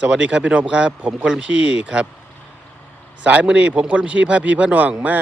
สวัสดีครับพี่น้องครับ ผมคนลำชีครับ สายมือนี้ผมคนลำชีพาพี่พระน้องมา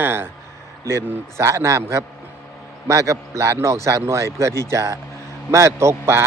เล่นสระน้ำครับ มากับหลานน้องสาวน้อยเพื่อที่จะมาตกปลา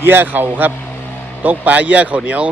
เยื่อเขาครับ ตกปลาเยื่อเขาเหนียว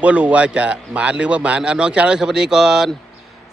บ่รู้ว่าจะหมานหรือว่าหมานอะน้องชายสวัสดีก่อน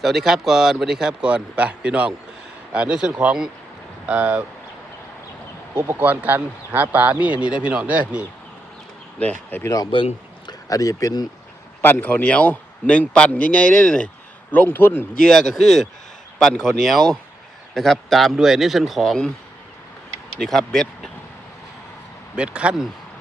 สวัสดีครับก่อนสวัสดีครับก่อนไปพี่น้องอในส่วนของอ,อุปกรณ์การหาปลามีนนี้เด้พี่น้องเด้อนี่ เนี่ยให้พี่น้องเบิ่งอันนี้เป็นปั้นข้าวเหนียวหนึ่งปั้นยังไงได้อนี่ลงทุนเยื่อก็คือ ปั้นข้าวเหนียวนะครับ ตามด้วยในส่วนของนี่ครับเบ็ดเบ็ดขั้น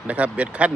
นะครับ เบ็ดขั้น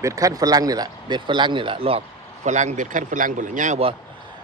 เบ็ดขั้นฝรั่งนี่แหละเบ็ดฝรั่งนี่แหละลอกฝรั่งเบ็ดขั้นฝรั่งบนหลังย่าบ่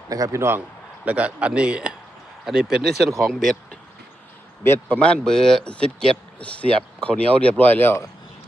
นะครับ พี่น้องแล้วก็อันนี้อันนี้เป็นในส่วนของเบ็ดเบ็ดประมาณเบอร์สิบเจ็ดเสียบข้าวเหนียวเรียบร้อยแล้ว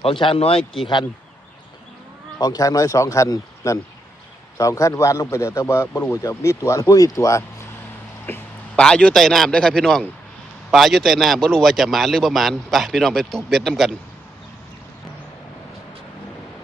ของช้างน้อยกี่คัน ของช้างน้อยสองคันนั่นสองคันวานลงไปเดี๋ยวแต่ว่าบรูจะมีตัวหรือบ่มีตัวปลาอยู่ใต้น้ำด้อครับพี่น้องปลาอยู่ใต้น้ำบรูว่าจะหมานหรือบ่หมานไปพี่น้องไปตกเบ็ดน้ำกัน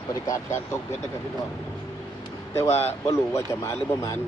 บริการการตกเบ็ดนะครับพี่น้องแต่ว่าบรูว่าจะหมานหรือบ่หมาน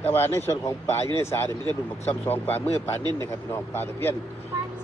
แต่ว่าในส่วนของปลาอยู่ในสาเนี่ยไม่ใช่ดุมบักซ้ำสองปลามือปลานิ่นนะครับพี่น้องปลาตะเพียน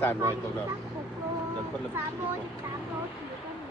สามร้อยตรงนั้นเดี๋ยวคนละสามโลอีกสามโลสี่ก็มี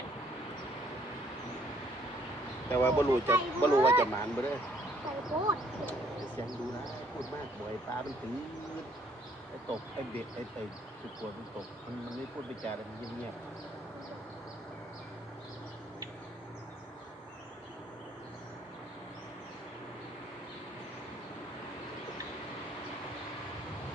แต่ว่าบ่รู้จะบ่รู้ว่าจะหมานบ่ได้อใส่โคตรเสียงดูนะพูดมากบ่อยปลามันตื่นไอ้ตกไอ้เบ็ดไอ้ไอ้สุดปวดมันตกมันมันไม่พูดไม่จาอะไรมันเงียบ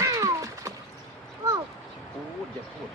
อ้าวโอ้ ๆพูดอย่าพูด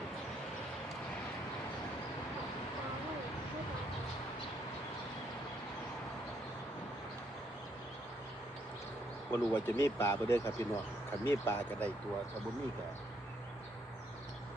บ่รู้ว่าจะมีปลาบ่ได้อครับพี่น้องคันมีปลาก็ได้ตัวถ้าบ่มีก็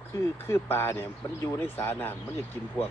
คือคือปลาเนี่ยมันอยู่ในสาน้ำมันจะกินพวก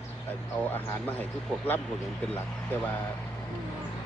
เอาอาหารมาให้คือพวกล่ำพวกอย่างเป็นหลัก แต่ว่า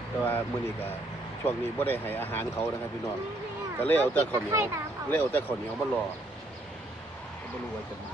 แต่ว่ามื้อนี้ก็ช่วงนี้บ่ได้ให้อาหารเขานะครับพี่น้องก็เลยเอาแต่ข้าวเหนียวเลยเอาแต่ข้าวเหนียวมารอก็บ่รู้ว่าจะมา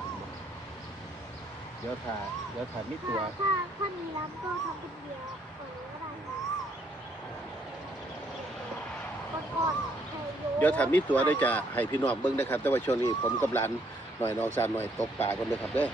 เดี๋ยวถ้าเดี๋ยวถ้ามีตัวถ้าถ้ามีน้ำก็ทำเป็นเบียร์ก่อนก็ได้ค่ะก่อนๆใครโเดี๋ยวถ้ามีตัวเดี๋ยวจะให้พี่น้องเบิ่งนะครับ แต่ว่าช่วงนี้ผมกับหลานหน่อยน้องซานหน่อยตกปลากันเลยครับเด้อ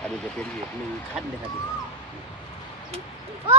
อันนี้จะเป็นอีกหนึ่งขั้นนะครับโอ้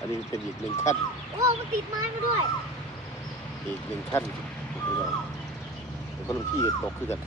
อันนี้เป็นอีกหนึ่งขั้นโอ้มันติดไม้มาด้วย อีกหนึ่งขั้นพี่น้องเดี๋ยวก็ลงที่ตกคือกัน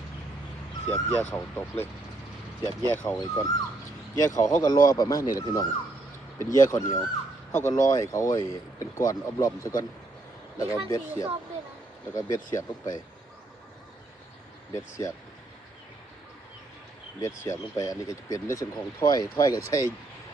เสียบแย่เขาตกเลย เสียบแย่เขาไว้ก่อนแย่เขาเขาก็รอประมาณนี้แหละพี่น้อง เป็นแย่ข้าวเหนียวเขาก็รอให้เขาไว้เป็นก้อนอบรมซะก่อนแล้วก็เบ็ดเสียบ แล้วก็เบ็ดเสียบลงไป เบ็ดเสียบ เบ็ดเสียบลงไป อันนี้ก็จะเป็นในส่วนของถ้อยถ้อยก็ใส่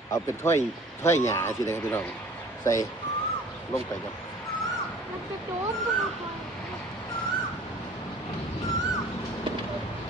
เอาเป็นถ้อยถ้อยหยาสินะครับพี่น้องใส่ลงไปครับมันจะโดนพวกเราก่อน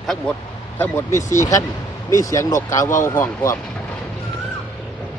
ทั้งหมด ทั้งหมดมีสี่ขั้น มีเสียงนกกาเว้าห้องพร้อม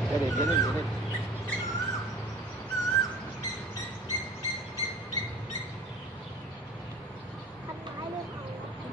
เดี๋ยวเดี๋ยวเดี๋ยวเดี๋ยวเดี๋ยว พันไม้เลยเอา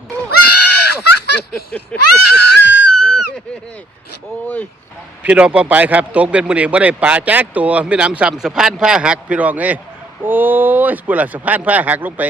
โอ้ยพี่น้องปองไปครับตกเป็นมือเอกบ่ได้ป่าแจ๊กตัวไม่นำซ้ำสะพานผ้าหักพี่น้องเอ้โอ้ยพูดละสะพานผ้าหักลงไป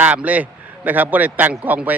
ตามเลยนะครับบ่ได้ตั้งกองไป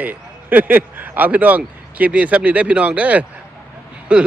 เอาพี่น้องคลิปนี้สำนีได้พี่น้องเด้อ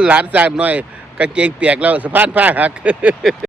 หลานสางหน่อยกางเกงเปียกแล้วสะพานผ้าหัก